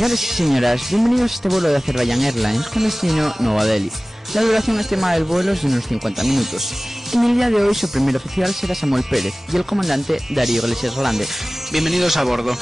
Señores y señoras, bienvenidos a este vuelo de Azerbaijan Airlines con destino Nueva Delhi. La duración estimada del vuelo es de unos 50 minutos. En el día de hoy su primer oficial será Samuel Pérez y el comandante Darío Iglesias Grande. Bienvenidos a bordo.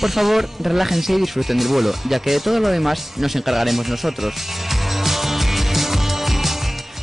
Por favor, relájense y disfruten del vuelo, ya que de todo lo demás nos encargaremos nosotros.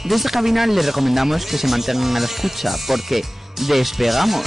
Desde cabina les recomendamos que se mantengan a la escucha, porque despegamos.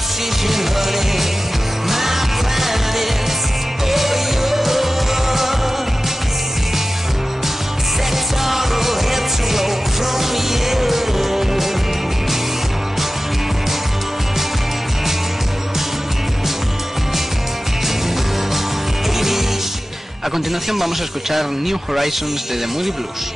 A continuación vamos a escuchar New Horizons de The Moody Blues.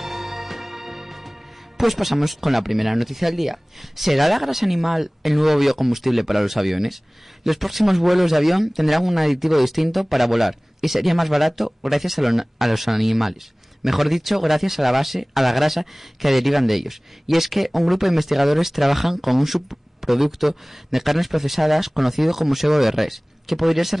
Pues pasamos con la primera noticia del día. ¿Será la grasa animal el nuevo biocombustible para los aviones? Los próximos vuelos de avión tendrán un aditivo distinto para volar y sería más barato gracias a, lo- a los animales. Mejor dicho, gracias a la base, a la grasa que derivan de ellos. Y es que un grupo de investigadores trabajan con un subproducto de carnes procesadas conocido como sebo de res, que podría ser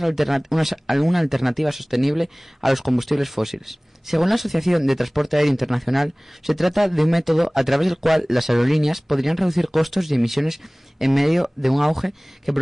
una, alguna alternativa sostenible a los combustibles fósiles. Según la Asociación de Transporte Aéreo Internacional, se trata de un método a través del cual las aerolíneas podrían reducir costos y emisiones en medio de un auge que,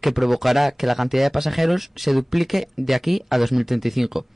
que provocará que la cantidad de pasajeros se duplique de aquí a 2035.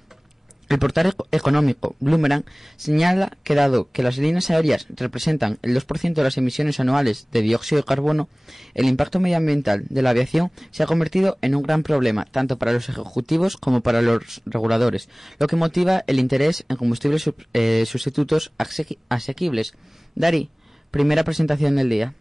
El portal eco- económico Bloomerang señala que dado que las líneas aéreas representan el 2% de las emisiones anuales de dióxido de carbono, el impacto medioambiental de la aviación se ha convertido en un gran problema tanto para los ejecutivos como para los reguladores, lo que motiva el interés en combustibles eh, sustitutos asequi- asequibles. Dari, primera presentación del día.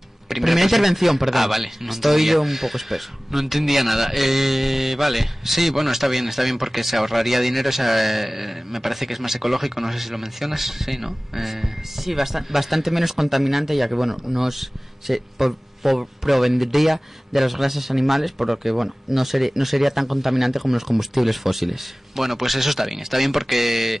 Primera, intervención, perdón. Ah, vale. No Estoy entendía, yo un poco espeso. no entendía nada. Eh, vale. Sí, bueno, está bien, está bien porque se ahorraría dinero. o sea, eh, me parece que es más ecológico. No sé si lo mencionas. Sí, ¿no? Eh, Sí, basta- bastante menos contaminante, ya que, bueno, nos se por- por- provendría de las grasas animales, por lo que, bueno, no, sería no sería tan contaminante como los combustibles fósiles. Bueno, pues eso está bien. Está bien porque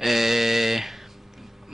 eh,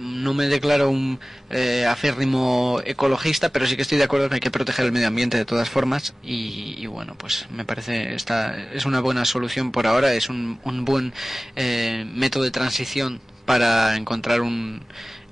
no me declaro un eh, aférrimo ecologista, pero sí que estoy de acuerdo que hay que proteger el medio ambiente de todas formas. Y, bueno, pues me parece esta es una buena solución por ahora. Es un, un buen eh, método de transición para encontrar un,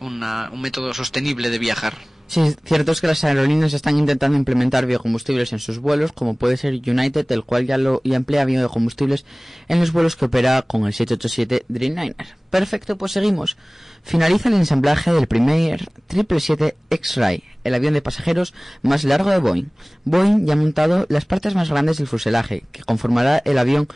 un método sostenible de viajar. Sí, cierto es que las aerolíneas están intentando implementar biocombustibles en sus vuelos, como puede ser United, el cual ya lo ya emplea biocombustibles en los vuelos que opera con el 787 Dreamliner. Perfecto, pues seguimos. Finaliza el ensamblaje del primer 777 X-Ray, el avión de pasajeros más largo de Boeing. Boeing ya ha montado las partes más grandes del fuselaje, que conformará el avión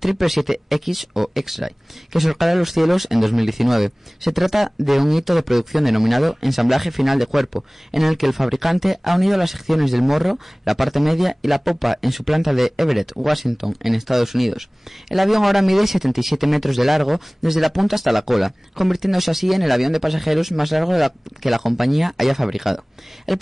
777X o X-Ray, que surcará los cielos en 2019. Se trata de un hito de producción denominado ensamblaje final de cuerpo, en el que el fabricante ha unido las secciones del morro, la parte media y la popa en su planta de Everett, Washington, en Estados Unidos. El avión ahora mide 77 metros de largo desde la punta hasta la cola, convirtiéndose así en el avión de pasajeros más largo que la compañía haya fabricado.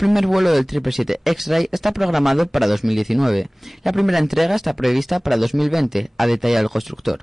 Primer vuelo del 777 X-Ray está programado para 2019. La primera entrega está prevista para 2020, ha detallado el constructor.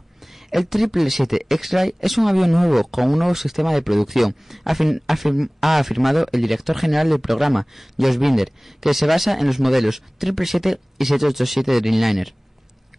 El 777 X-Ray es un avión nuevo con un nuevo sistema de producción, ha afirmado el director general del programa, Josh Binder, que se basa en los modelos 777 y 787 de Dreamliner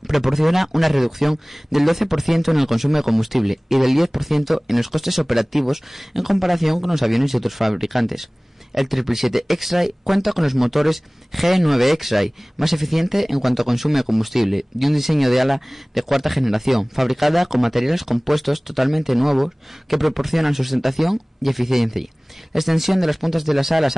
proporciona una reducción del 12% en el consumo de combustible y del 10% en los costes operativos en comparación con los aviones de otros fabricantes. El 777 X-Ray cuenta con los motores G9 X-Ray, más eficiente en cuanto a consumo de combustible, y un diseño de ala de cuarta generación, fabricada con materiales compuestos totalmente nuevos que proporcionan sustentación y eficiencia. La extensión de las puntas de las alas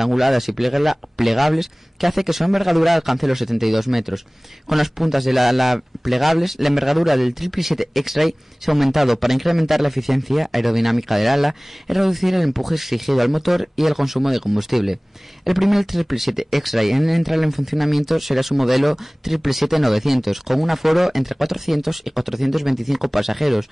anguladas y plegables que hace que su envergadura alcance los 72 metros. Con las puntas de la ala plegables, la envergadura del 777 X-Ray se ha aumentado para incrementar la eficiencia aerodinámica del ala y reducir el empuje exigido al motor y el consumo de combustible. El primer 777 X-Ray en entrar en funcionamiento será su modelo 777-900, con un aforo entre 400 y 425 pasajeros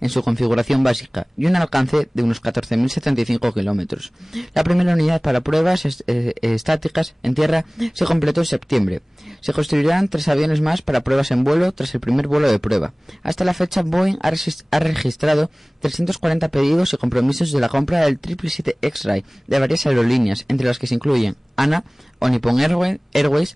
en su configuración básica y un alcance de unos 14.075 kilómetros. La primera unidad para pruebas eh, estáticas en tierra se completó en septiembre. Se construirán tres aviones más para pruebas en vuelo tras el primer vuelo de prueba. Hasta la fecha, Boeing ha, regis- ha registrado 340 pedidos y compromisos de la compra del 777 X-Ray de varias aerolíneas, entre las que se incluyen ANA, o Nippon Airways, Airways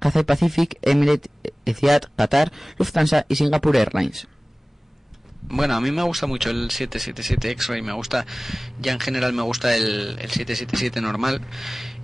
Cathay Pacific, Emirates, Etihad, Qatar, Lufthansa y Singapore Airlines. Bueno, a mí me gusta mucho el 777 X-Ray, me gusta, ya en general me gusta el, el 777 normal,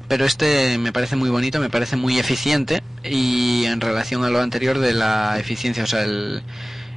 pero este me parece muy bonito, me parece muy eficiente y en relación a lo anterior de la eficiencia, o sea, el,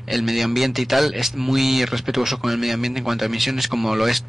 el medio ambiente y tal, es muy respetuoso con el medio ambiente en cuanto a emisiones, como lo es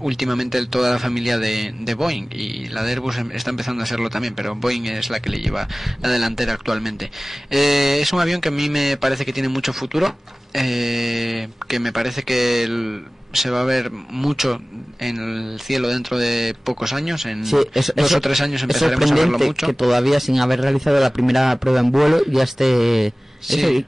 últimamente toda la familia de, de Boeing y la de Airbus em- está empezando a serlo también, pero Boeing es la que le lleva la delantera actualmente. Eh, es un avión que a mí me parece que tiene mucho futuro, eh, que me parece que el- se va a ver mucho en el cielo dentro de pocos años, en Sí, dos o tres años es empezaremos a verlo mucho. que todavía sin haber realizado la primera prueba en vuelo ya esté Sí. eso,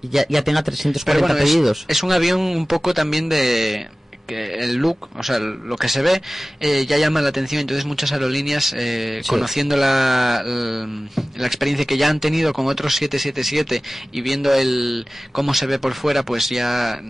ya, ya tenga 340 Pero bueno, es, pedidos. es un avión un poco también de que el look, o sea, lo que se ve, eh, ya llama la atención. Entonces muchas aerolíneas, eh, Sí. conociendo la, la, la experiencia que ya han tenido con otros 777 y viendo el cómo se ve por fuera, pues ya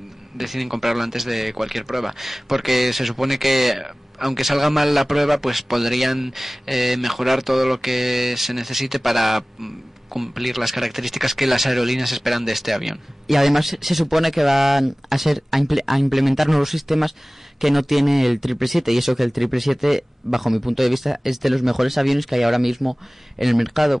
deciden comprarlo antes de cualquier prueba. Porque se supone que aunque salga mal la prueba, pues podrían eh, mejorar todo lo que se necesite para mm, cumplir las características que las aerolíneas esperan de este avión. Y además se supone que van a ser a, imple- a implementar nuevos sistemas que no tiene el 777 y eso que el 777 bajo mi punto de vista es de los mejores aviones que hay ahora mismo en el mercado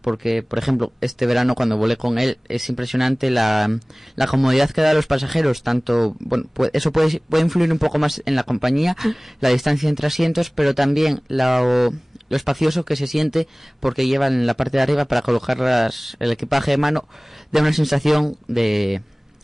porque por ejemplo este verano cuando volé con él es impresionante la, la comodidad que da a los pasajeros tanto bueno pu- eso puede, puede influir un poco más en la compañía la distancia entre asientos pero también la, lo espacioso que se siente porque llevan en la parte de arriba para colocar las- el equipaje de mano da una sensación de,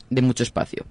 de mucho espacio.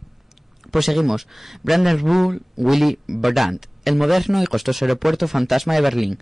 Pues seguimos. Brandenburg Willy Brandt, el moderno y costoso aeropuerto fantasma de Berlín.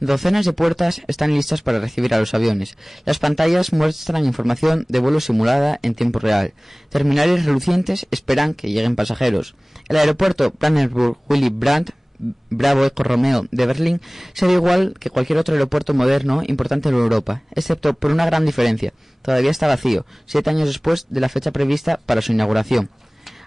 Docenas de puertas están listas para recibir a los aviones. Las pantallas muestran información de vuelo simulada en tiempo real. Terminales relucientes esperan que lleguen pasajeros. El aeropuerto Brandenburg Willy Brandt Bravo Eco Romeo de Berlín será igual que cualquier otro aeropuerto moderno importante en Europa, excepto por una gran diferencia. Todavía está vacío, siete años después de la fecha prevista para su inauguración.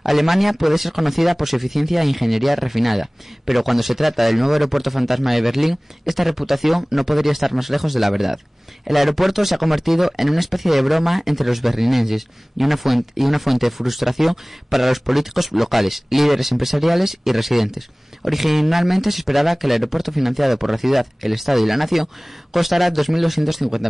Alemania puede ser conocida por su eficiencia e ingeniería refinada, pero cuando se trata del nuevo aeropuerto fantasma de Berlín, esta reputación no podría estar más lejos de la verdad. El aeropuerto se ha convertido en una especie de broma entre los berlineses y una fuente, y una fuente de frustración para los políticos locales, líderes empresariales y residentes. Originalmente se esperaba que el aeropuerto financiado por la ciudad, el Estado y la Nación costará 2.250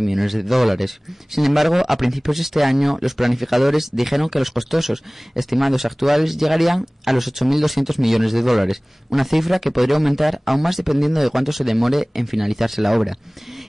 millones de dólares. Sin embargo, a principios de este año, los planificadores dijeron que los costosos estimados actuales llegarían a los 8.200 millones de dólares, una cifra que podría aumentar aún más dependiendo de cuánto se demore en finalizarse la obra.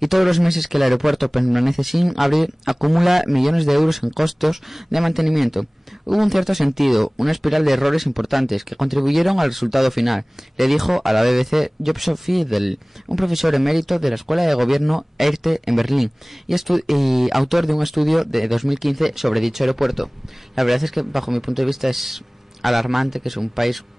Y todos los meses que el aeropuerto permanece sin abrir, acumula millones de euros en costos de mantenimiento. Hubo un cierto sentido, una espiral de errores importantes que contribuyeron al resultado final, le dijo a la BBC Jobson Fiedel, un profesor emérito de la Escuela de Gobierno ERTE en Berlín y, y autor de un estudio de 2015 sobre dicho aeropuerto. La verdad es que bajo mi punto de vista es alarmante que es un país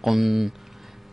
con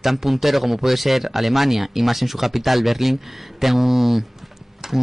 tan puntero como puede ser Alemania y más en su capital Berlín tenga un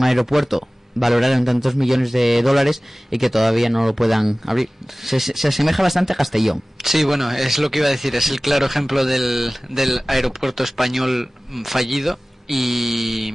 aeropuerto valorado en tantos millones de dólares y que todavía no lo puedan abrir. Se, se- se asemeja bastante a Castellón. Sí, bueno, es lo que iba a decir, es el claro ejemplo del, del aeropuerto español fallido y,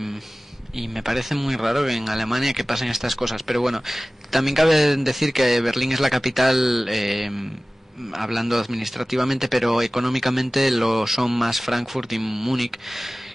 y me parece muy raro que en Alemania que pasen estas cosas, pero bueno, también cabe decir que Berlín es la capital, eh, hablando administrativamente, pero económicamente lo son más Frankfurt y Múnich,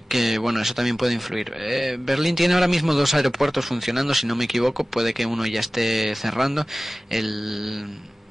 que bueno, eso también puede influir. Eh, Berlín tiene ahora mismo dos aeropuertos funcionando, si no me equivoco, puede que uno ya esté cerrando, el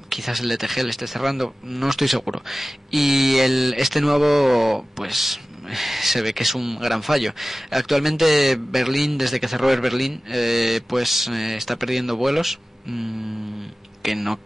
quizás el de Tegel esté cerrando, no estoy seguro. Y el este nuevo pues se ve que es un gran fallo. Actualmente Berlín, desde que cerró el Berlín, eh, pues eh, está perdiendo vuelos mm, que no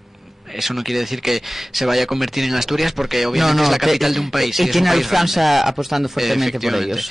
eso no quiere decir que se vaya a convertir en Asturias porque obviamente es la capital de un país. Y, y tiene a. Lufthansa apostando fuertemente por ellos.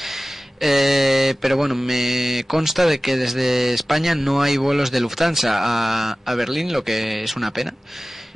Eh, pero bueno, me consta de que desde España no hay vuelos de Lufthansa a, a Berlín, lo que es una pena.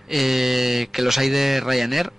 Eh, que los hay de Ryanair,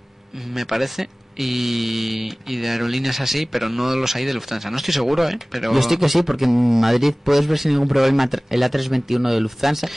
me parece, y, y de aerolíneas así, pero no los hay de Lufthansa. No estoy seguro, ¿eh? Pero Yo estoy que sí, porque en Madrid puedes ver sin ningún problema el A321 de Lufthansa.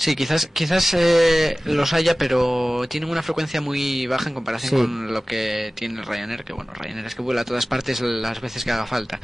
Sí, quizás, quizás eh, los haya, pero tienen una frecuencia muy baja en comparación Sí. con lo que tiene el Ryanair, que bueno, Ryanair es que vuela a todas partes las veces que haga falta.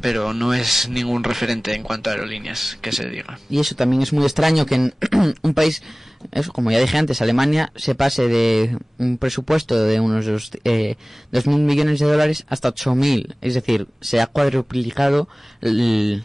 Pero no es ningún referente en cuanto a aerolíneas, que se diga. Y eso también es muy extraño que en un país, eso, como ya dije antes, Alemania, se pase de un presupuesto de unos dos, eh, 2.000 millones de dólares hasta 8.000. Es decir, se ha cuadruplicado el,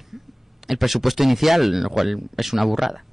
el presupuesto inicial, lo cual es una burrada.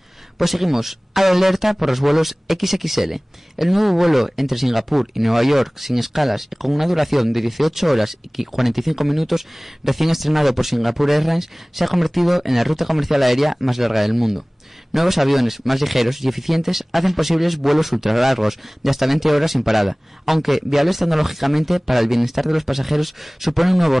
Pues seguimos. Alerta por los vuelos XXL. El nuevo vuelo entre Singapur y Nueva York sin escalas y con una duración de 18 horas y qui- 45 minutos recién estrenado por Singapore Airlines se ha convertido en la ruta comercial aérea más larga del mundo. Nuevos aviones más ligeros y eficientes hacen posibles vuelos ultralargos de hasta 20 horas sin parada, aunque viables tecnológicamente para el bienestar de los pasajeros supone un nuevo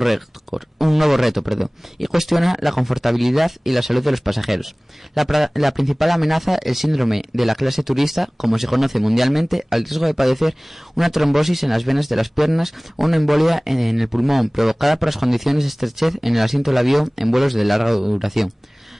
récord, un nuevo reto, perdón, y cuestiona la confortabilidad y la salud de los pasajeros. La, principal amenaza, el síndrome de la clase turista, como se conoce mundialmente, al riesgo de padecer una trombosis en las venas de las piernas o una embolia en, en el pulmón provocada por las condiciones de estrechez en el asiento del avión en vuelos de larga duración.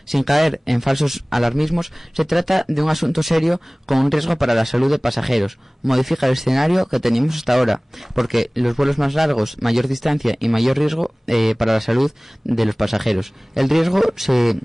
Sin caer en falsos alarmismos, se trata de un asunto serio con un riesgo para la salud de pasajeros. Modifica el escenario que teníamos hasta ahora, porque los vuelos más largos, mayor distancia y mayor riesgo eh, para la salud de los pasajeros. El riesgo se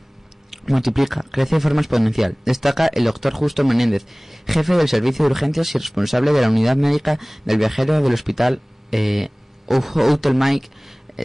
multiplica, crece de forma exponencial, destaca el doctor Justo Menéndez, jefe del servicio de urgencias y responsable de la unidad médica del viajero del hospital eh, Hotel Mike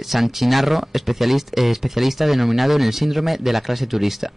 Sanchinarro, especialista, eh, especialista denominado en el síndrome de la clase turista.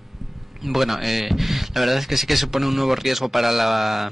Bueno, eh, la verdad es que sí que supone un nuevo riesgo para la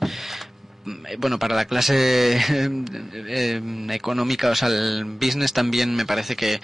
eh, bueno, para la clase eh, eh, económica, o sea, el business también me parece que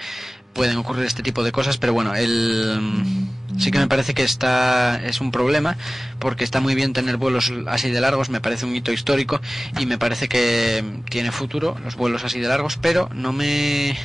pueden ocurrir este tipo de cosas, pero bueno, el sí que me parece que está es un problema porque está muy bien tener vuelos así de largos, me parece un hito histórico y me parece que tiene futuro los vuelos así de largos, pero no me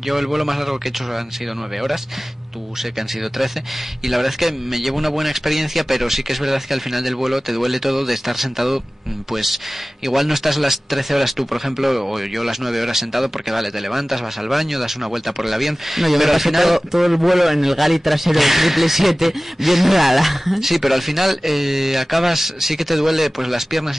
yo el vuelo más largo que he hecho han sido nueve horas, tú sé que han sido 13 y la verdad es que me llevo una buena experiencia, pero sí que es verdad que al final del vuelo te duele todo de estar sentado, mm, pues igual no estás las 13 horas tú, por ejemplo, o yo las 9 horas sentado porque vale, te levantas, vas al baño, das una vuelta por el avión, No, yo me pero al final todo, todo el vuelo en el gali trasero del 777 viendo ala. Sí, pero al final eh, acabas, sí que te duele pues las piernas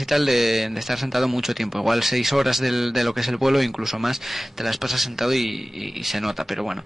y tal de, de estar sentado mucho tiempo. Igual seis horas del- de lo que es el vuelo, incluso más, te las pasas sentado y, y- y se nota. Pero bueno,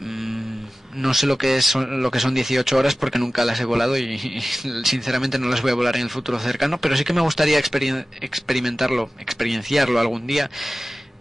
mm, no sé lo que, son- lo que son 18 horas porque nunca las he volado y, sinceramente no las voy a volar en el futuro cercano. Pero sí que me gustaría experien- experimentarlo, experienciarlo algún día.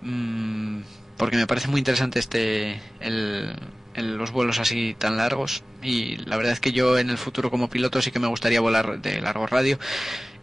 mm, porque me parece muy interesante este el, los vuelos así tan largos y la verdad es que yo en el futuro como piloto sí que me gustaría volar de largo radio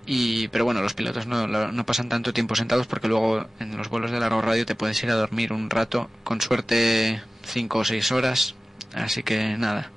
y pero bueno los pilotos no, no pasan tanto tiempo sentados porque luego en los vuelos de largo radio te puedes ir a dormir un rato con suerte cinco o seis horas así que nada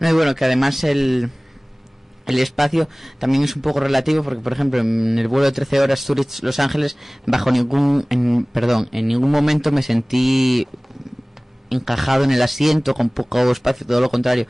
No, y bueno, que además el, el espacio también es un poco relativo porque, por ejemplo, en el vuelo de 13 horas Zurich-Los Ángeles, bajo ningún, en, perdón, en ningún momento me sentí encajado en el asiento con poco espacio, todo lo contrario.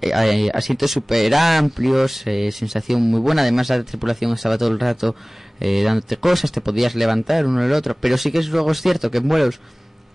Eh, eh, asientos súper amplios, eh, sensación muy buena. Además, la tripulación estaba todo el rato eh, dándote cosas, te podías levantar uno el otro. Pero sí que es luego es cierto que en vuelos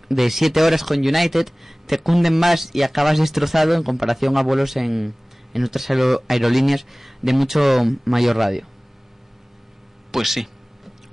de 7 horas con United te cunden más y acabas destrozado en comparación a vuelos en, en otras aero- aerolíneas de mucho mayor radio. pues sí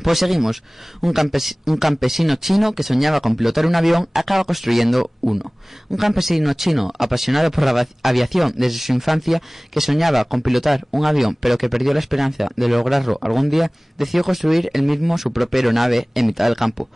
Pues seguimos. Un, campes- un campesino chino que soñaba con pilotar un avión acaba construyendo uno. Un campesino chino apasionado por la avi- aviación desde su infancia que soñaba con pilotar un avión pero que perdió la esperanza de lograrlo algún día decidió construir él mismo su propia aeronave en mitad del campo.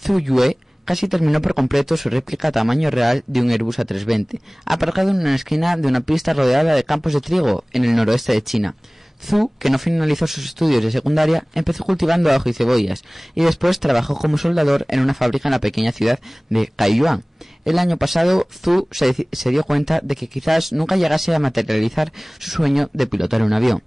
Zhu Yue casi terminó por completo su réplica a tamaño real de un Airbus A320, aparcado en una esquina de una pista rodeada de campos de trigo en el noroeste de China. Zhu, que no finalizó sus estudios de secundaria, empezó cultivando ajo y cebollas y después trabajó como soldador en una fábrica en la pequeña ciudad de Kaiyuan. El año pasado, Zhu se, se dio cuenta de que quizás nunca llegase a materializar su sueño de pilotar un avión.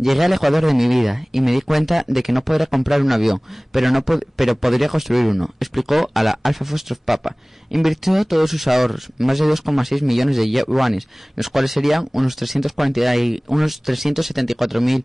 Llegué al ecuador de mi vida y me di cuenta de que no podré comprar un avión, pero no pero podría construir uno, explicó a la Alpha Foster Papa. Invirtió todos sus ahorros, más de 2,6 millones de yuanes, los cuales serían unos 340 y- unos 374 mil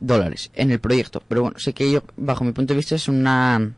dólares en el proyecto. Pero bueno, sé que ello, bajo mi punto de vista, es una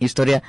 historia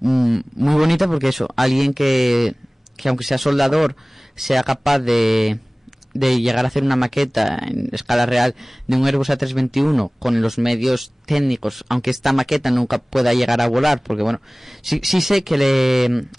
mm, muy bonita porque eso, alguien que, que aunque sea soldador, sea capaz de, de llegar a hacer una maqueta en escala real de un Airbus A321 con los medios técnicos, aunque esta maqueta nunca pueda llegar a volar, porque bueno, sí, sí sé que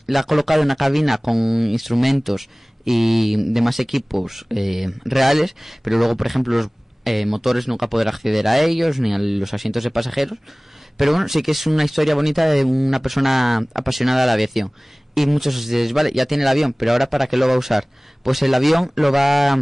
le, ha colocado una cabina con instrumentos y demás equipos eh, reales, pero luego, por ejemplo, los eh, motores nunca podrá acceder a ellos, ni a los asientos de pasajeros. Pero bueno, sí que es una historia bonita de una persona apasionada de la aviación. Y muchos os vale, ya tiene el avión, pero ahora ¿para qué lo va a usar? Pues el avión lo va a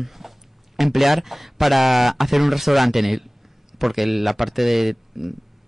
emplear para hacer un restaurante en él. Porque la parte de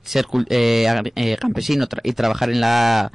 ser eh, eh, campesino y trabajar en la,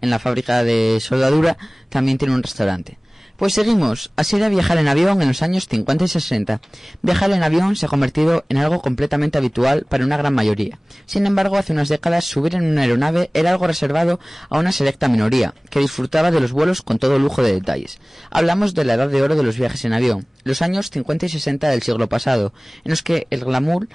en la fábrica de soldadura también tiene un restaurante. Pues seguimos. Así era viajar en avión en los años 50 y 60. Viajar en avión se ha convertido en algo completamente habitual para una gran mayoría. Sin embargo, hace unas décadas subir en una aeronave era algo reservado a una selecta minoría, que disfrutaba de los vuelos con todo lujo de detalles. Hablamos de la edad de oro de los viajes en avión, los años 50 y 60 del siglo pasado, en los que el glamour,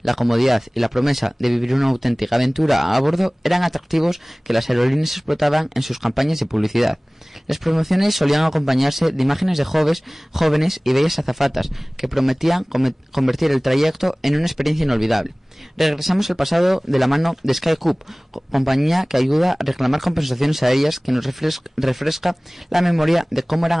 la comodidad y la promesa de vivir una auténtica aventura a bordo eran atractivos que las aerolíneas explotaban en sus campañas de publicidad. Las promociones solían acompañarse de imágenes de jóvenes, jóvenes y bellas azafatas que prometían convertir el trayecto en una experiencia inolvidable. Regresamos al pasado de la mano de SkyCoop, co- compañía que ayuda a reclamar compensaciones aéreas que nos refres- refresca la memoria de cómo eran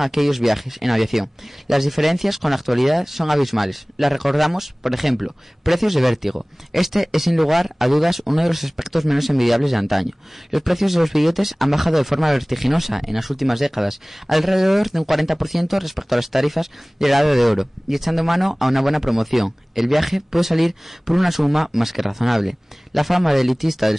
aquellos viajes en aviación. Las diferencias con la actualidad son abismales. Las recordamos, por ejemplo, precios de vértigo. Este es sin lugar a dudas uno de los aspectos menos envidiables de antaño. Los precios de los billetes han bajado de forma vertiginosa en las últimas décadas, alrededor de un 40% respecto a las tarifas del grado de oro, y echando mano a una buena promoción. El viaje puede salir por una suma más que razonable. La fama de elitista del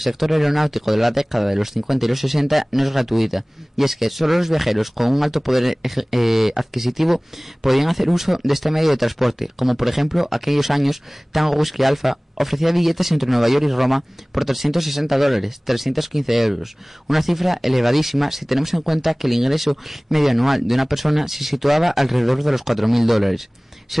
sector aeronáutico de la década de los 50 y los 60 no es gratuita, y es que solo los viajeros con un alto poder eh, adquisitivo podían hacer uso de este medio de transporte, como por ejemplo aquellos años Tango Whisky Alpha ofrecía billetes entre Nueva York y Roma por 360 dólares, 315 euros, una cifra elevadísima si tenemos en cuenta que el ingreso medio anual de una persona se situaba alrededor de los 4.000 dólares. Si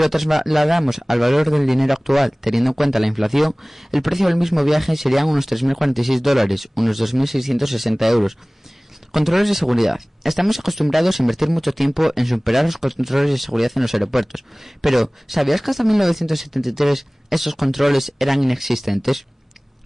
lo trasladamos al valor del dinero actual, teniendo en cuenta la inflación, el precio del mismo viaje serían unos 3.046 dólares, unos 2.660 euros. Controles de seguridad. Estamos acostumbrados a invertir mucho tiempo en superar los controles de seguridad en los aeropuertos. Pero, ¿sabías que hasta 1973 esos controles eran inexistentes?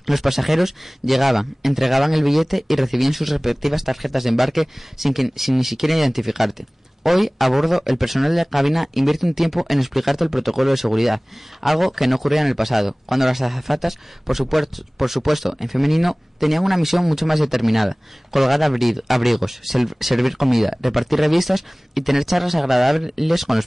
Los pasajeros llegaban, entregaban el billete y recibían sus respectivas tarjetas de embarque sin, que, sin ni siquiera identificarte. Hoy, a bordo, el personal de la cabina invierte un tiempo en explicarte el protocolo de seguridad, algo que no ocurría en el pasado, cuando las azafatas, por supuesto, por supuesto en femenino, tenían una misión mucho más determinada, colgar abri- abrigos, servir comida, repartir revistas y tener charlas agradables con los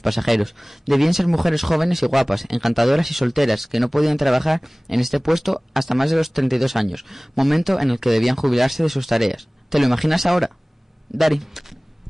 pasajeros. Debían ser mujeres jóvenes y guapas, encantadoras y solteras, que no podían trabajar en este puesto hasta más de los 32 años, momento en el que debían jubilarse de sus tareas. ¿Te lo imaginas ahora? Dari.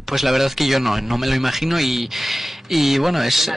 Pues la verdad es que yo no, no me lo imagino y, y bueno, es...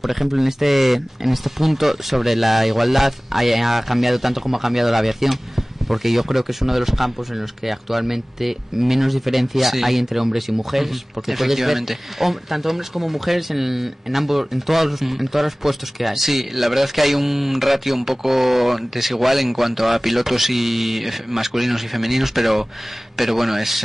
por ejemplo, en este, en este punto sobre la igualdad haya cambiado tanto como ha cambiado la aviación, porque yo creo que es uno de los campos en los que actualmente menos diferencia hay entre hombres y mujeres, porque puedes ver tanto hombres como mujeres en, en ambos en todos los, en todos los puestos que hay. Sí, la verdad es que hay un ratio un poco desigual en cuanto a pilotos y masculinos y femeninos, pero pero bueno, es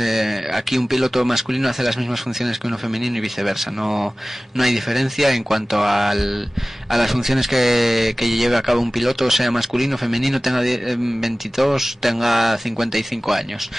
eh, aquí un piloto masculino hace las mismas funciones que uno femenino y viceversa, no no hay diferencia en cuanto al, a las funciones que, que lleve a cabo un piloto, sea masculino, femenino, tenga 22 tenga 55 años.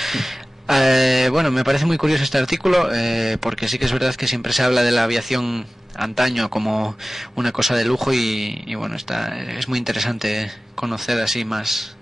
Eh, bueno, me parece muy curioso este artículo eh, porque sí que es verdad que siempre se habla de la aviación antaño como una cosa de lujo y, y bueno, está, es muy interesante conocer así más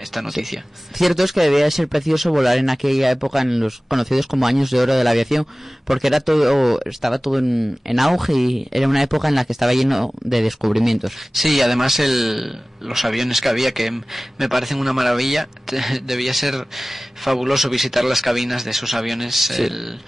esta noticia. Cierto es que debía de ser precioso volar en aquella época en los conocidos como años de oro de la aviación, porque era todo, estaba todo en, en auge y era una época en la que estaba lleno de descubrimientos. Sí, además el, los aviones que había que me parecen una maravilla. Debía ser fabuloso visitar las cabinas de esos aviones, Sí. el,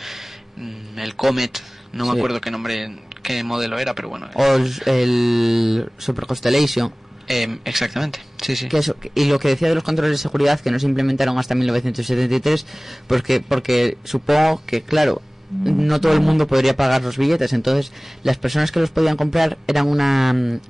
mm, el Comet, no me Sí. acuerdo qué nombre, qué modelo era, pero bueno. O el, el Super Constellation. Eh, exactamente, sí, sí. que eso, y lo que decía de los controles de seguridad que no se implementaron hasta 1973 porque porque supongo que claro no todo el mundo podría pagar los billetes entonces las personas que los podían comprar eran una mm,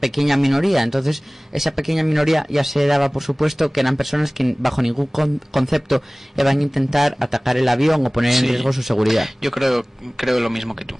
pequeña minoría entonces esa pequeña minoría ya se daba por supuesto que eran personas que bajo ningún con- concepto iban a intentar atacar el avión o poner en Sí. riesgo su seguridad Yo creo, creo lo mismo que tú.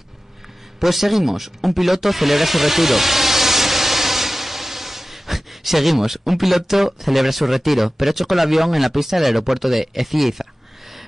pues seguimos. Un piloto celebra su retiro. Seguimos. Un piloto celebra su retiro, pero chocó el avión en la pista del aeropuerto de Ezeiza.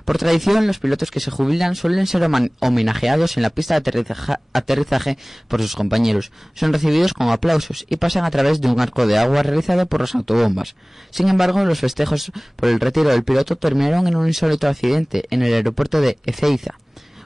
Por tradición, los pilotos que se jubilan suelen ser homenajeados en la pista de aterrizaje, por sus compañeros. Son recibidos con aplausos y pasan a través de un arco de agua realizado por los autobombas. Sin embargo, los festejos por el retiro del piloto terminaron en un insólito accidente en el aeropuerto de Ezeiza.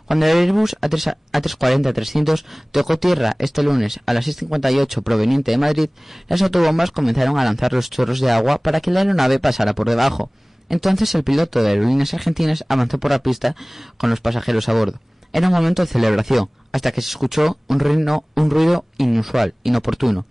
Cuando el Airbus A3 A340-300 tocó tierra este lunes a las 6.58 proveniente de Madrid, las autobombas comenzaron a lanzar los chorros de agua para que la aeronave pasara por debajo. Entonces el piloto de aerolíneas argentinas avanzó por la pista con los pasajeros a bordo. Era un momento de celebración, hasta que se escuchó un ruido, un ruido inusual, inoportuno.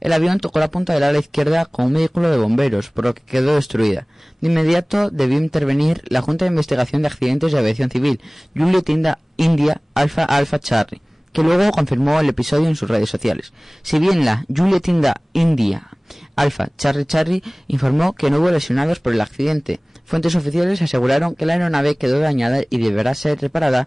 El avión tocó la punta del ala izquierda con un vehículo de bomberos, por lo que quedó destruida. De inmediato debió intervenir la Junta de Investigación de Accidentes de Aviación Civil, Julio Tinda India Alpha Alpha Charlie, que luego confirmó el episodio en sus redes sociales. Si bien la Julio Tinda India Alpha Charlie Charlie informó que no hubo lesionados por el accidente, fuentes oficiales aseguraron que la aeronave quedó dañada y deberá ser reparada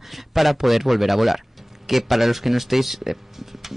para poder volver a volar que para los que no estéis eh,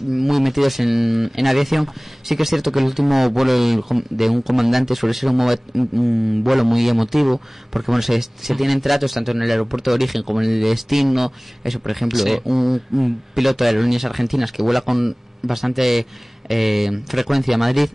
muy metidos en, en aviación, sí que es cierto que el último vuelo del de un comandante suele ser un, un- vuelo muy emotivo, porque bueno, se, se tienen tratos tanto en el aeropuerto de origen como en el de destino. Eso, por ejemplo, Sí. un, un piloto de aerolíneas argentinas que vuela con bastante eh, frecuencia a Madrid.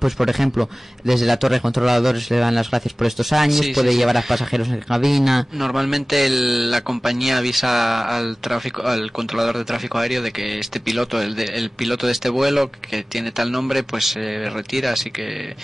Pues por ejemplo, desde la torre de controladores le dan las gracias por estos años, Sí, puede sí. llevar a pasajeros en cabina, Normalmente el- la compañía avisa al tráfico, al controlador de tráfico aéreo de que este piloto, el, de- el piloto de este vuelo que tiene tal nombre, pues se retira, así que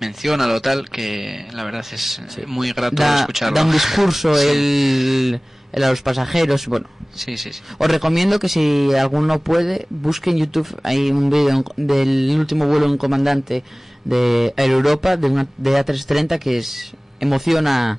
menciona lo tal que la verdad es muy grato da, escucharlo. da un discurso el a los pasajeros. Bueno, Sí, sí, sí. os recomiendo que si alguno puede, busque en YouTube. Hay un vídeo del último vuelo en comandante de Air Europa de una de A330 que es emociona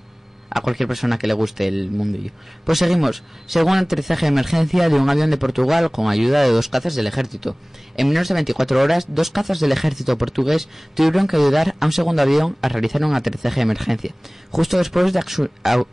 a cualquier persona que le guste el mundillo. Pues seguimos. Según aterrizaje de emergencia de un avión de Portugal con ayuda de dos cazas del ejército. En menos de 24 horas, dos cazas del ejército portugués tuvieron que ayudar a un segundo avión a realizar un aterrizaje de emergencia, justo después de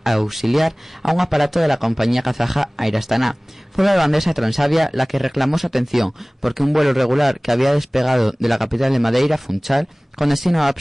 auxiliar a un aparato de la compañía kazaja Air Astana. Fue la holandesa Transavia la que reclamó su atención, porque un vuelo regular que había despegado de la capital de Madeira, Funchal, con destino a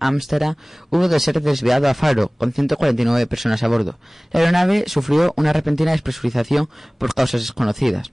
Ámsterdam, hubo de ser desviado a Faro, con 149 personas a bordo. La aeronave sufrió una repentina despresurización por causas desconocidas.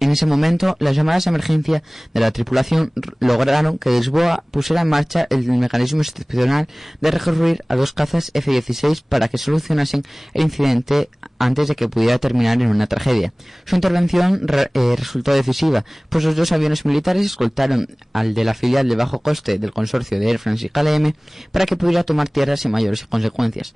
En ese momento, las llamadas de emergencia de la tripulación lograron que Lisboa pusiera en marcha el mecanismo excepcional de recurrir a dos cazas F-16 para que solucionasen el incidente antes de que pudiera terminar en una tragedia. Su intervención eh, resultó decisiva, pues los dos aviones militares escoltaron al de la filial de bajo coste del consorcio de Air France y KLM para que pudiera tomar tierra sin mayores consecuencias.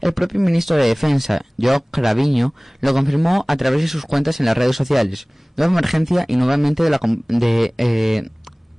El propio ministro de Defensa, Joao Craviño, lo confirmó a través de sus cuentas en las redes sociales. Nueva emergencia y nuevamente de la de, eh,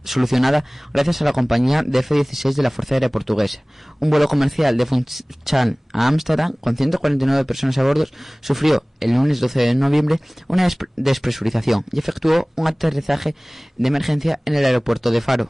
solucionada gracias a la compañía de F-16 de la Fuerza Aérea Portuguesa. Un vuelo comercial de Funchal a Ámsterdam con 149 personas a bordo sufrió el lunes 12 de noviembre una despre- despresurización y efectuó un aterrizaje de emergencia en el aeropuerto de Faro.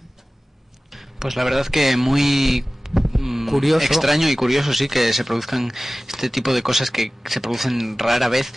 Pues la verdad que muy mm, Curioso. extraño y curioso sí que se produzcan este tipo de cosas que se producen rara vez,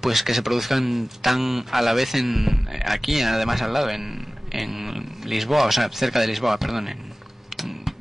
pues que se produzcan tan a la vez en aquí, además al lado, en, en Lisboa, o sea, cerca de Lisboa, perdón, en,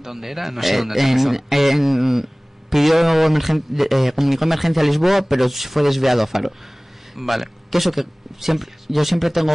¿dónde era? No sé Eh, dónde en, en- pidió emergen- eh, comunicó emergencia a Lisboa, pero se fue desviado a Faro. Vale. que eso que siempre yo siempre tengo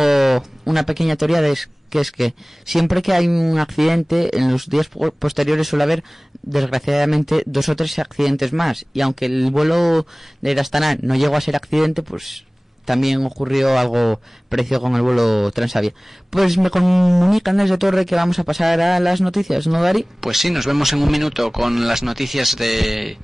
una pequeña teoría de que es que siempre que hay un accidente en los días po- posteriores suele haber desgraciadamente dos o tres accidentes más y aunque el vuelo de Astana no llegó a ser accidente pues también ocurrió algo parecido con el vuelo Transavia. Pues me comunican desde Torre que vamos a pasar a las noticias, ¿no, Dari? Pues sí, nos vemos en un minuto con las noticias de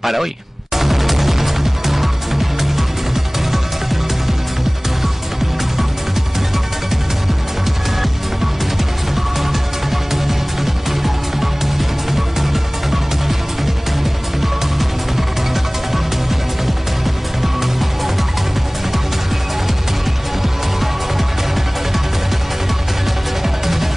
para hoy.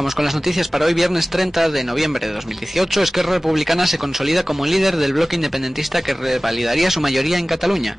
Vamos con las noticias para hoy, viernes 30 de noviembre de 2018. Esquerra Republicana se consolida como líder del bloque independentista que revalidaría su mayoría en Cataluña.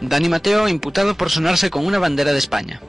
Dani Mateo imputado por sonarse con una bandera de España.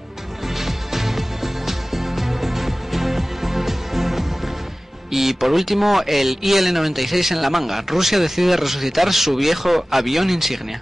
Y por último, el IL-96 en la manga. Rusia decide resucitar su viejo avión insignia.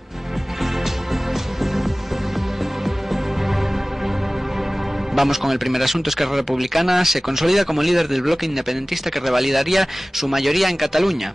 Vamos con el primer asunto, Esquerra Republicana se consolida como líder del bloque independentista que revalidaría su mayoría en Cataluña.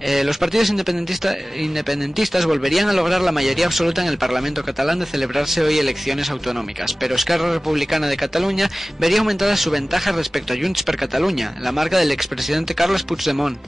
Eh, los partidos independentista- independentistas volverían a lograr la mayoría absoluta en el Parlamento catalán de celebrarse hoy elecciones autonómicas, pero Esquerra Republicana de Cataluña vería aumentada su ventaja respecto a Junts per Catalunya, la marca del expresidente Carles Puigdemont.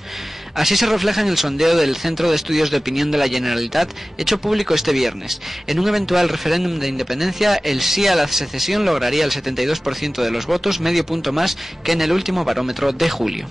Así se refleja en el sondeo del Centro de Estudios de Opinión de la Generalitat, hecho público este viernes. En un eventual referéndum de independencia, el sí a la secesión lograría el 72% de los votos, medio punto más que en el último barómetro de julio.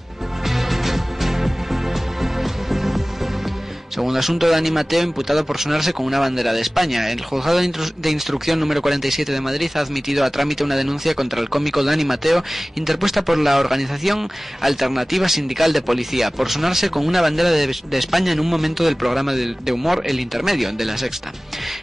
Segundo asunto, Dani Mateo imputado por sonarse con una bandera de España. El juzgado de, instru- de instrucción número 47 de Madrid ha admitido a trámite una denuncia contra el cómico Dani Mateo interpuesta por la organización Alternativa Sindical de Policía por sonarse con una bandera de, de España en un momento del programa de, de humor El Intermedio de la Sexta.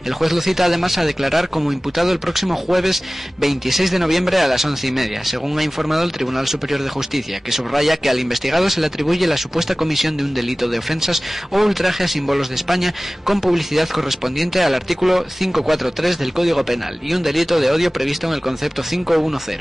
El juez lo cita además a declarar como imputado el próximo jueves 26 de noviembre a las once y media, según ha informado el Tribunal Superior de Justicia, que subraya que al investigado se le atribuye la supuesta comisión de un delito de ofensas o ultraje símbolos de España con publicidad correspondiente al artículo 543 del Código Penal y un delito de odio previsto en el concepto 510.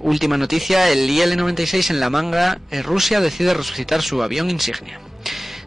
Última noticia, el IL-96 en la manga, eh, Rusia decide resucitar su avión insignia.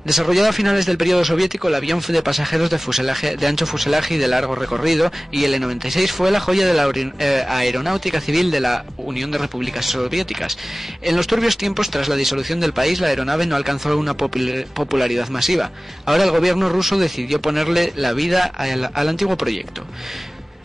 Desarrollado a finales del periodo soviético, el avión de pasajeros de, fuselaje, de ancho fuselaje y de largo recorrido, IL-96 fue la joya de la eh, aeronáutica civil de la Unión de Repúblicas Soviéticas. En los turbios tiempos tras la disolución del país, la aeronave no alcanzó una popul- popularidad masiva. Ahora el gobierno ruso decidió ponerle la vida al antiguo proyecto.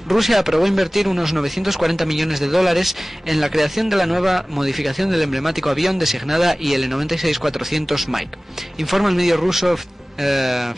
Rusia aprobó invertir unos 940 millones de dólares en la creación de la nueva modificación del emblemático avión designada IL-96-400 Mike, informa el medio ruso eh.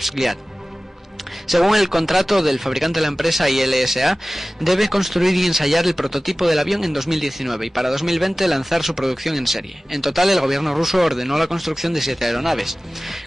Según el contrato del fabricante de la empresa ILSA, debe construir y ensayar el prototipo del avión en 2019 y para 2020 lanzar su producción en serie. En total, el gobierno ruso ordenó la construcción de siete aeronaves.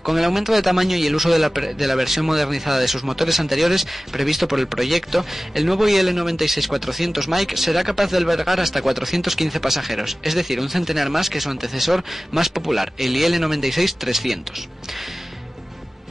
Con el aumento de tamaño y el uso de la, de la versión modernizada de sus motores anteriores previsto por el proyecto, el nuevo IL-96-400 Mike será capaz de albergar hasta 415 pasajeros, es decir, un centenar más que su antecesor más popular, el IL-96-300.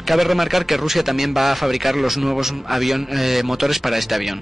Cabe remarcar que Rusia también va a fabricar los nuevos avión, eh, motores para este avión.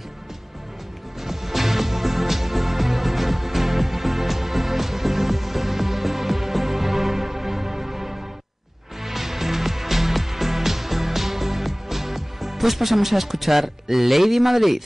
Pues pasamos a escuchar Lady Madrid.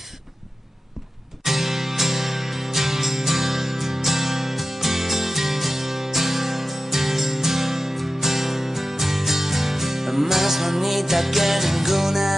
Más bonita que ninguna,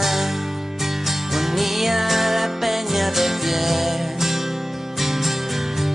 unía la peña de pie,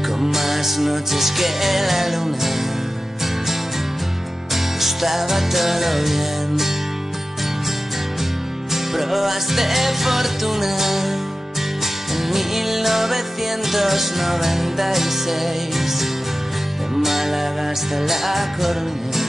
con más noches que la luna, estaba todo bien. Probaste fortuna en 1996, de Málaga hasta La Coruña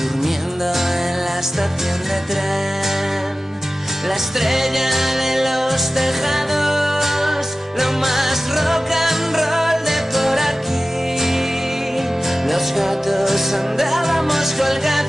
durmiendo en la estación de tren, la estrella de los tejados, lo más rock and roll de por aquí. Los gatos andábamos colgados,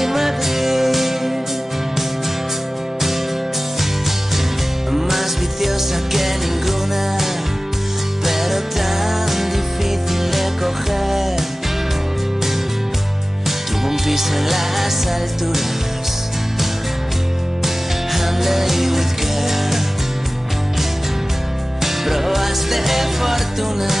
fortuna con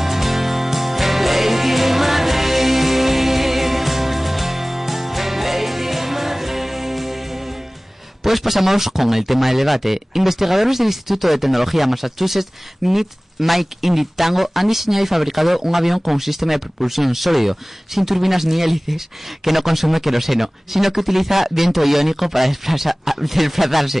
pasamos con el tema del debate. Investigadores del Instituto de Tecnología Massachusetts MIT Mike Indy Tango han diseñado y fabricado un avión con un sistema de propulsión sólido, sin turbinas ni hélices, que no consume queroseno, sino que utiliza viento iónico para desplaza- desplazarse.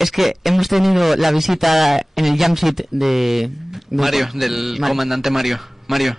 Es que hemos tenido la visita en el Jamsit de... de- Mario, del Mar- comandante Mario. Mario,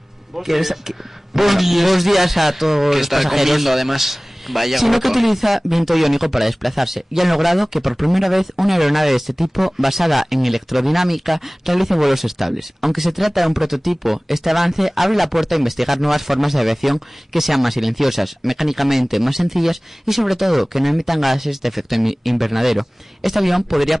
que es- que- buenos, buenos días a todos que los está pasajeros comiendo además. Vaya sino que utiliza viento iónico para desplazarse y han logrado que por primera vez una aeronave de este tipo, basada en electrodinámica, realice vuelos estables. Aunque se trata de un prototipo, este avance abre la puerta a investigar nuevas formas de aviación que sean más silenciosas, mecánicamente más sencillas y sobre todo que no emitan gases de efecto invernadero. Este avión podría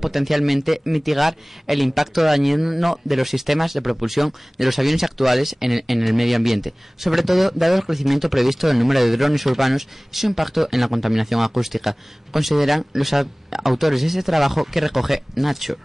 potencialmente mitigar el impacto dañino de los sistemas de propulsión de los aviones actuales en el, en el medio ambiente, sobre todo dado el crecimiento previsto del número de drones urbanos y su impacto en la contaminación acústica, consideran los au- autores de este trabajo que recoge Nature.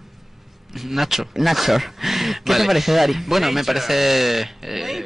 Nacho. Nature. ¿Qué Vale. te parece, Dari? Bueno, me parece eh,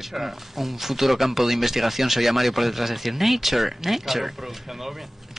un futuro campo de investigación. Se oía Mario por detrás decir Nature, Nature.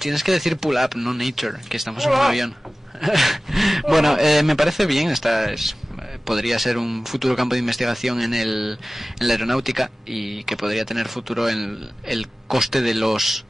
Tienes que decir pull up, no Nature, que estamos en un avión. bueno, eh, me parece bien. Esta es, eh, podría ser un futuro campo de investigación en, el, en la aeronáutica y que podría tener futuro en el coste de los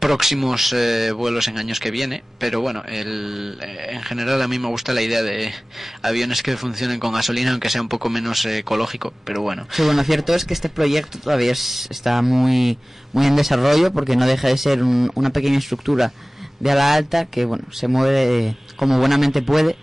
próximos eh, vuelos en años que viene pero bueno el, eh, en general a mí me gusta la idea de aviones que funcionen con gasolina aunque sea un poco menos eh, ecológico pero bueno. Sí, bueno, cierto es que este proyecto todavía es- está muy, muy en desarrollo porque no deja de ser un- una pequeña estructura de ala alta que, bueno, se mueve como buenamente puede,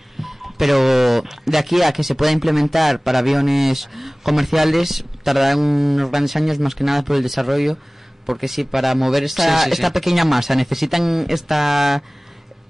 pero de aquí a que se pueda implementar para aviones comerciales tardarán unos grandes años más que nada por el desarrollo, porque si para mover esta, Sí, sí, esta sí. pequeña masa necesitan esta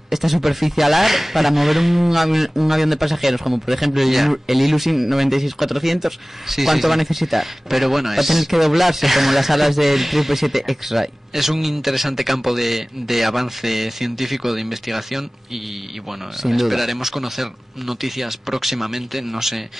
esta superficie alar para mover un, avi- un avión de pasajeros como por ejemplo el, el Ilusin 96400 Sí, ¿cuánto sí, va a necesitar? pero bueno Va a tener que doblarse como las alas del 777 X-Ray. es un interesante campo de, de avance científico de investigación y, y bueno Sin duda. esperaremos conocer noticias próximamente no sé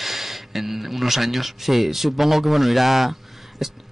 en unos años Sí, supongo que bueno, irá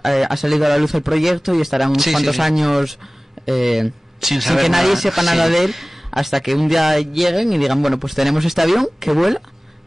eh, ha salido a la luz el proyecto y estarán unos Sí, cuantos sí. años eh, sin que nadie nada, sepa nada de él hasta que un día lleguen y digan, bueno, pues tenemos este avión que vuela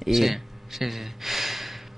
y Sí, sí, sí.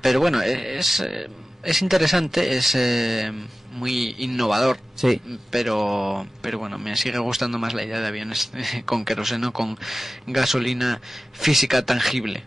Pero bueno, es, eh, es interesante, es eh, muy innovador, sí. pero, pero bueno, me sigue gustando más la idea de aviones con queroseno, con gasolina física tangible.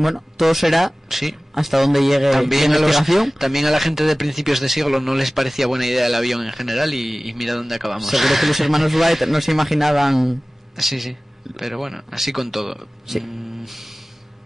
Bueno, todo será Sí, hasta donde llegue también la a, los- investigación. también a la gente de principios de siglo no les parecía buena idea el avión en general y, y mira dónde acabamos. Seguro que los hermanos Wright no se imaginaban Sí, sí, pero bueno, así con todo. Sí. Mm,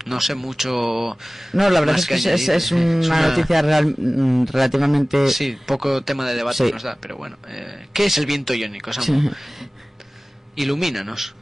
no sé mucho... No, la verdad es que que es, es- una, es una- noticia real- mm, relativamente... Sí, poco tema de debate Sí. nos da, pero bueno. eh, ¿Qué es el viento iónico, Samu? Ilumínanos.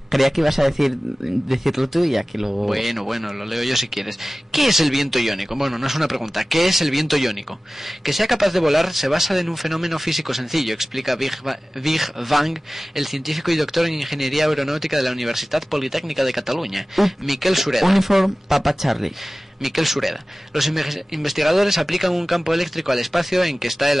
Creía que ibas a decir decirlo tú y aquí lo... Bueno, bueno, lo leo yo si quieres. ¿Qué es el viento iónico? Bueno, no es una pregunta. ¿Qué es el viento iónico? Que sea capaz de volar se basa en un fenómeno físico sencillo, explica Big, Va- Big Vang, el científico y doctor en ingeniería aeronáutica de la Universidad Politécnica de Cataluña, Uh, Miquel Sureda. Uniform Papa Charlie. Miquel Sureda. Los inve- investigadores aplican un campo eléctrico al espacio en que está el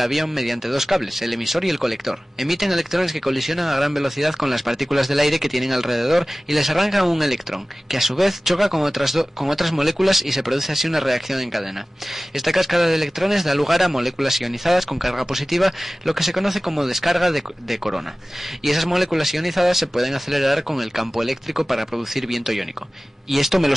avión mediante dos cables, el emisor y el colector. Emiten electrones que colisionan a gran velocidad con las partículas del aire que tienen alrededor y les arrancan un electrón, que a su vez choca con otras, con otras moléculas y se produce así una reacción en cadena. Esta cascada de electrones da lugar a moléculas ionizadas con carga positiva, lo que se conoce como descarga de, de corona. Y esas moléculas ionizadas se pueden acelerar con el campo eléctrico para producir viento iónico. Y esto me lo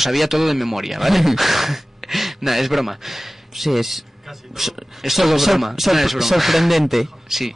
sabía todo de memoria, ¿vale? Nada, es broma. Sí, es... so- Es todo broma. Nada, es broma. sorprendente. Sí.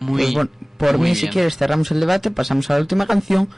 Muy, Pues bueno, por muy mí, si bien. quieres, cerramos el debate, pasamos a la última canción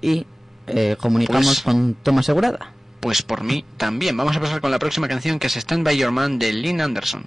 y eh, comunicamos Pues- con Toma Asegurada. Pues por mí también. Vamos a pasar con la próxima canción que es Stand By Your Man de Lynn Anderson.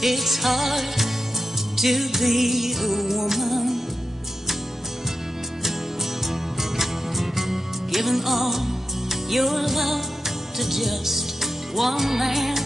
It's hard to be a woman. Giving all your love to just one man.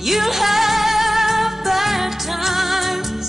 You'll have bad times.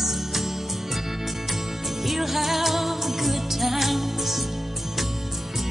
You'll have good times.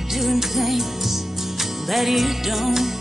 Doing things that you don't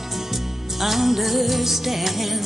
understand.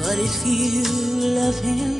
But if you love him,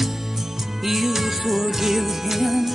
you forgive him.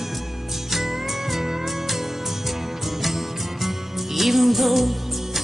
Even though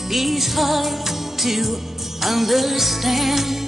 he's hard to understand.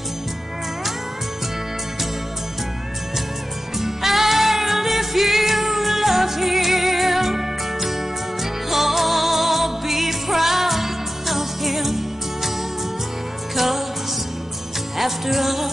After all,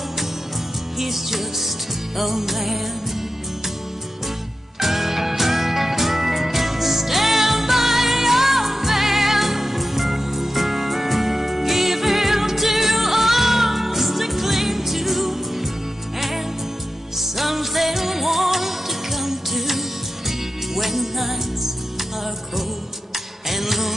he's just a man.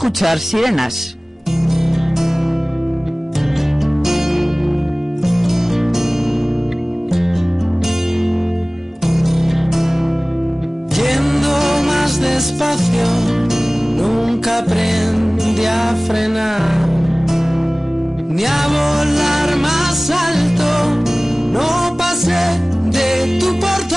Escuchar Sirenas.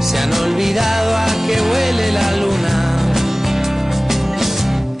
Se han olvidado a que huele la luna.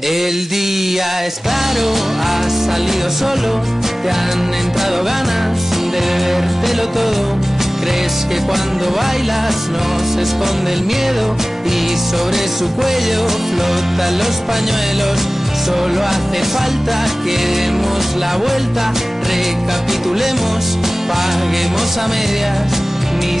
El día es claro, has salido solo, te han entrado ganas de bebértelo todo. Crees que cuando bailas no se esconde el miedo y sobre su cuello flotan los pañuelos. Solo hace falta que demos la vuelta, recapitulemos, paguemos a medias. Mi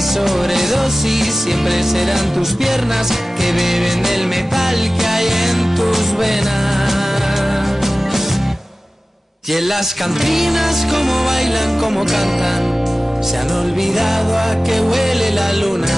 sobredosis siempre serán tus piernas que beben del metal que hay en tus venas. Y en las cantinas como bailan, como cantan, se han olvidado a que huele la luna.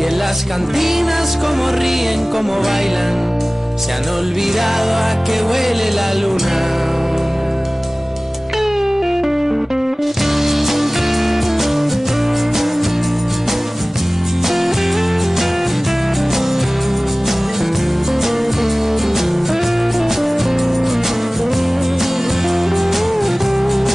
Y en las cantinas como ríen, como bailan, se han olvidado a que huele la luna.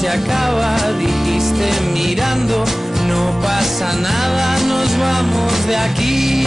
Se acaba, dijiste mirando. No pasa nada, nos vamos de aquí.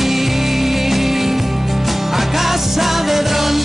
A casa de dron,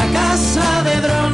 a casa de dron,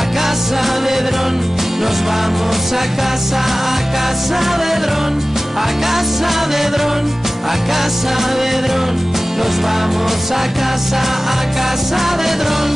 a casa de dron. Nos vamos a casa, a casa de dron, a casa de dron, a casa de dron. Nos vamos a casa, a casa de dron,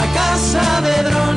a casa de dron,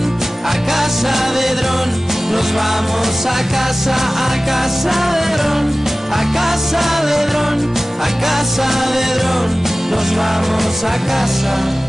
a casa de dron. Nos vamos a casa, a casa de dron, a casa de dron, a casa de dron. Nos vamos a casa.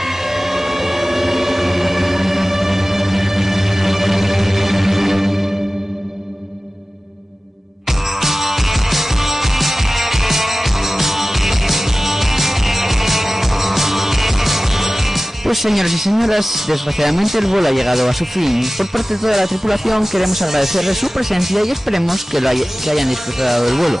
Pues señores y señoras, desgraciadamente el vuelo ha llegado a su fin. Por parte de toda la tripulación queremos agradecerles su presencia y esperemos que, lo haya- que hayan disfrutado del vuelo.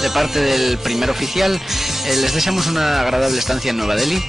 De parte del primer oficial, eh, les deseamos una agradable estancia en Nueva Delhi.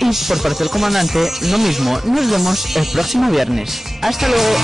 Y por parte del comandante, lo mismo, nos vemos el próximo viernes. Hasta luego.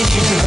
need you. to